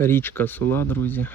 Річка Сула, друзі.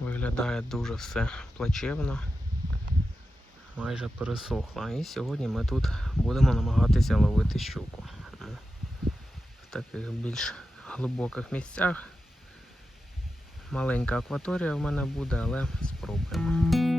Виглядає дуже все плачевно. Майже пересохла. І сьогодні ми тут будемо намагатися ловити щуку. В таких більш глибоких місцях. Маленька акваторія в мене буде, але спробуємо.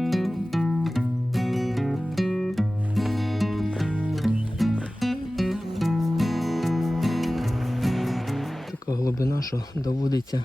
Що доводиться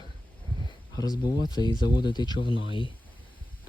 розбиватися і заводити човна. І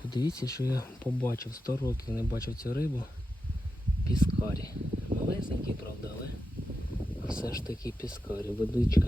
подивіться, що я побачив. 100 років не бачив цю рибу. Піскарі. Малесенький, правда, але все ж таки піскарі. Водичка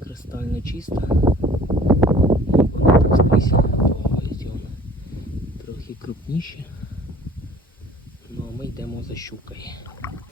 кристально чиста. Трохи крупніші. Ну а ми йдемо за щукою.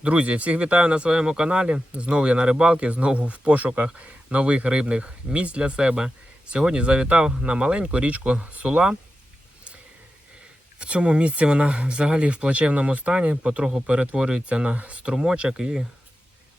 Друзі, всіх вітаю на своєму каналі. Знову я на рибалці, знову в пошуках нових рибних місць для себе. Сьогодні завітав на маленьку річку Сула. В цьому місці вона взагалі в плачевному стані, потроху перетворюється на струмочок і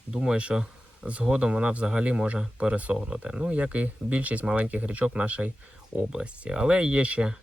думаю, що згодом вона взагалі може пересохнути. Ну, як і більшість маленьких річок нашої області. Але є ще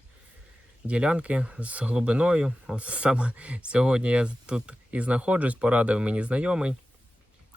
ділянки з глибиною. Ось саме сьогодні я тут і знаходжусь, порадив мені знайомий.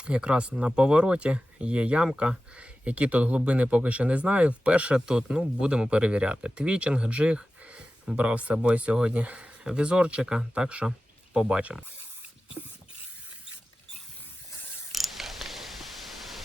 Якраз на повороті є ямка, які тут глибини поки що не знаю. Вперше тут ну, будемо перевіряти. Твічинг, джиг. Брав з собою сьогодні візорчика, так що побачимо.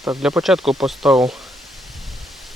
Так, для початку поставив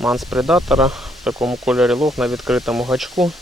манс предатора в такому кольорі лов на відкритому гачку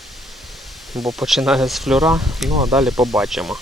бо починає з флюра, ну а далі побачимо.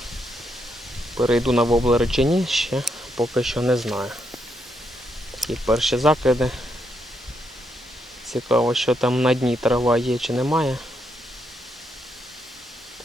Перейду на воблери чи ні, ще поки що не знаю. Такі перші закиди. Цікаво, що там на дні трава є чи немає.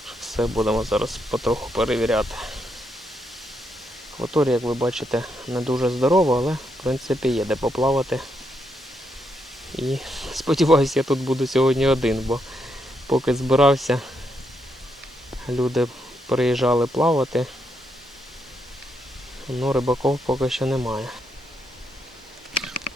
Що все будемо зараз потроху перевіряти. Акваторія, як ви бачите, не дуже здорова, але в принципі є де поплавати. І сподіваюся, я тут буду сьогодні один, бо поки збирався, люди приїжджали плавати. Ну, рибаків поки що немає.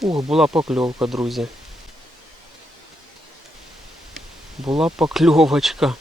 Ух, була покльовка, друзі. Була покльовочка.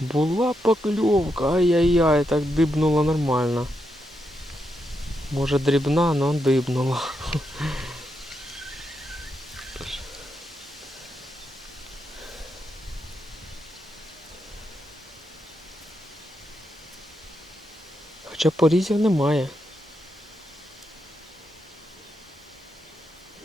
Була покльовка. Ай-яй-яй, так дибнула нормально. Може дрібна, але дибнула. Хоча порізів немає.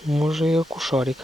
Може і окушарик.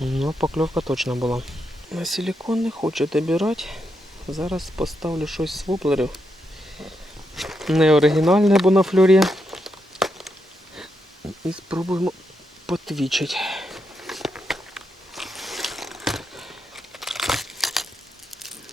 Ну, покльовка точно була. На силикон не хочете брати. Зараз поставлю щось з воблерів. Не оригінальне, бо на флюрі. І спробуємо потвічити.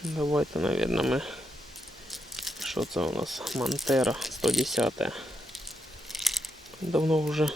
Давайте, мабуть, ми що це у нас? Мантера 110. Давно вже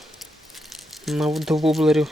до воблерів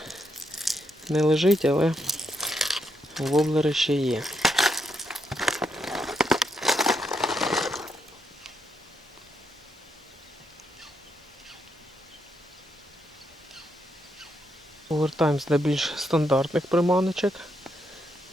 не лежить, але воблери ще є. Повертаємось до більш стандартних приманочок.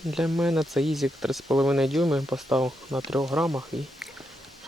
Для мене це Ізік 3,5 дюйми поставив на 3 грамах і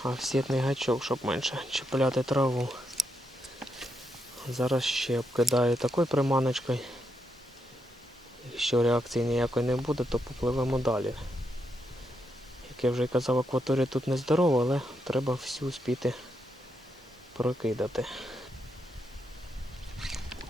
офсетний гачок, щоб менше чіпляти траву. Зараз ще обкидаю такою приманочкою. Якщо реакції ніякої не буде, то попливемо далі. Як я вже казав, акваторія тут не здорова, але треба всю спіти прокидати.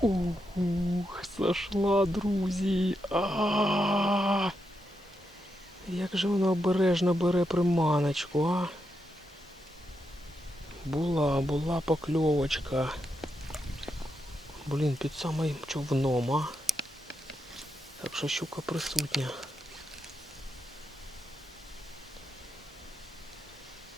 Ух, зашла, друзі. А-а-а! Як же вона обережно бере приманочку, а? Була, була покльовочка. Блін, під самим човном, а? Так що щука присутня.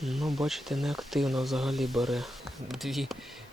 Ну, бачите, неактивно взагалі бере. Дві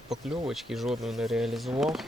покльовочки, жодної не реалізував.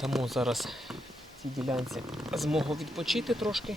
Дамо зараз цій ділянці змогу відпочити трошки.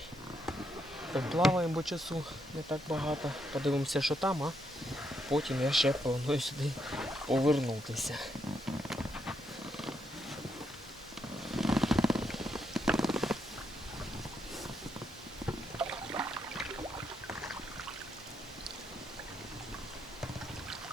Поплаваємо, бо часу не так багато. Подивимося, що там, а потім я ще планую сюди повернутися.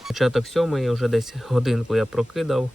Початок сьомої, вже десь годинку я прокидав.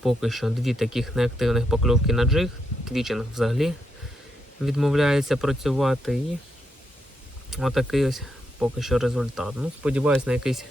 Поки що дві таких неактивних покльовки на джиг. Твічинг взагалі відмовляється працювати. І отакий ось поки що результат. Ну, Сподіваюсь на якийсь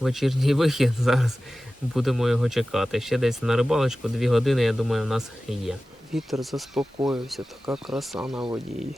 вечірній вихід. Зараз будемо його чекати. Ще десь на рибалочку, дві години, я думаю, у нас є. Вітер заспокоївся, така краса на воді.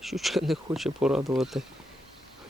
Щучка не хоче порадувати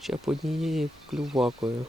хоча б однією клювакою.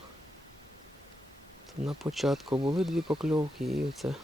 То на початку були дві покльовки і оце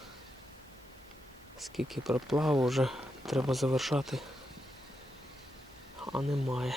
скільки проплав уже, треба завершати. А немає.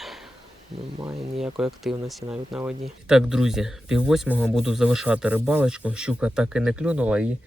Немає ніякої активності навіть на воді. Так, друзі, пів восьмого буду завершати рибалочку. Щука так і не клюнула і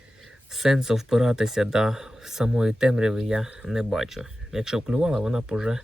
сенсу впиратися до самої темряви я не бачу. Якщо клювала, вона б уже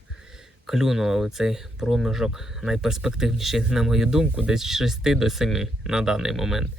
клюнула у цей проміжок найперспективніший, на мою думку, десь з 6 до 7 на даний момент.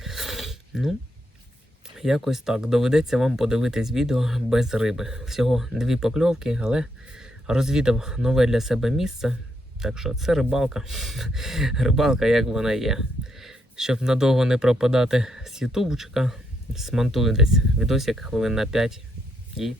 Ну, якось так. Доведеться вам подивитись відео без риби. Всього дві покльовки, але розвідав нове для себе місце. Так що це рибалка. рибалка, як вона є. Щоб надовго не пропадати з ютубчика, смонтую десь відосик хвилин на 5 і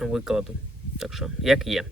викладу. Так що, як є.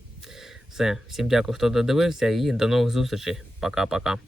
Все, всім дякую, хто додивився, і до нових зустрічей. Пока-пока.